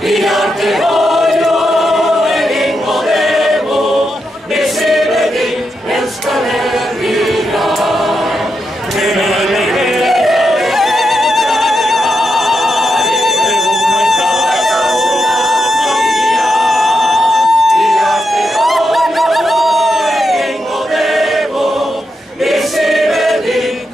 di arte